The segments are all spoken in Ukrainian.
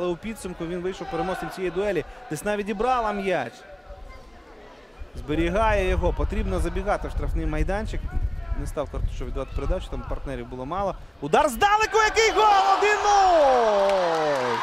Але у підсумку він вийшов переможцем цієї дуелі. Десна відібрала м'яч. Зберігає його. Потрібно забігати в штрафний майданчик. Не став картушу віддавати передачу, там партнерів було мало. Удар здалеку, який гол! 1-0!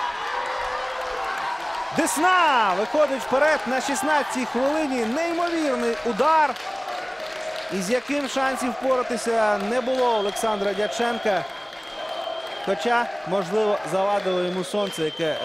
Десна виходить вперед на 16-й хвилині. Неймовірний удар. І з яким шансів впоратися не було Олександра Дяченка. Хоча, можливо, завадило йому сонце, яке е,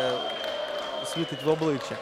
світить в обличчя.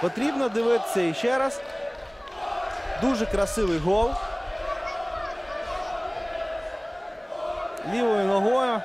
Потрібно дивитися іще раз. Дуже красивий гол. Лівою ногою.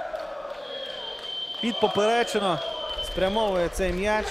Під поперечину спрямовує цей м'яч.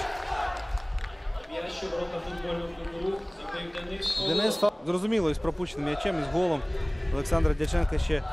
Денис Фа- зрозуміло, із пропущеним м'ячем, із голом Олександра Дяченка ще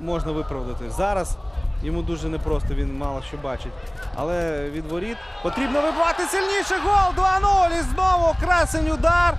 можна виправдати. Зараз йому дуже непросто, він мало що бачить. Але від воріт потрібно вибивати сильніше гол. 2-0. І знову красень удар.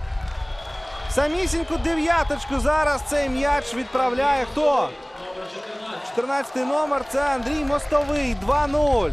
Самісіньку дев'яточку зараз цей м'яч відправляє. Хто? 14. 14 номер це Андрій Мостовий. 2-0.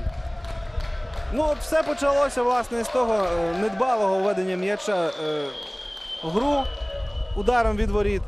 Ну, от все почалося власне з того е, недбалого ведення м'яча е, в гру ударом від воріт.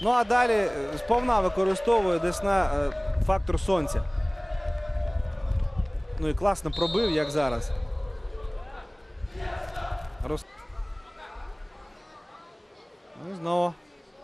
Ну а далі е, сповна використовує Десна е, фактор сонця. Ну і класно пробив, як зараз. Роз... Ну знову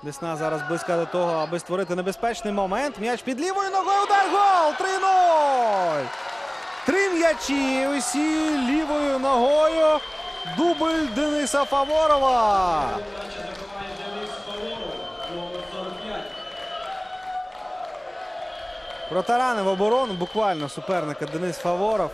Десна зараз близька до того, аби створити небезпечний момент. М'яч під лівою ногою. Удар гол! 3-0! Три м'ячі. Усі лівою ногою. Дубль Дениса Фаворова. Протаранив оборону буквально суперника Денис Фаворов.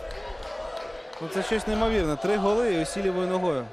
Ну це щось неймовірне. Три голи і усі лівою ногою.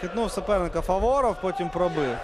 Хитнув суперника Фаворов, потім пробив.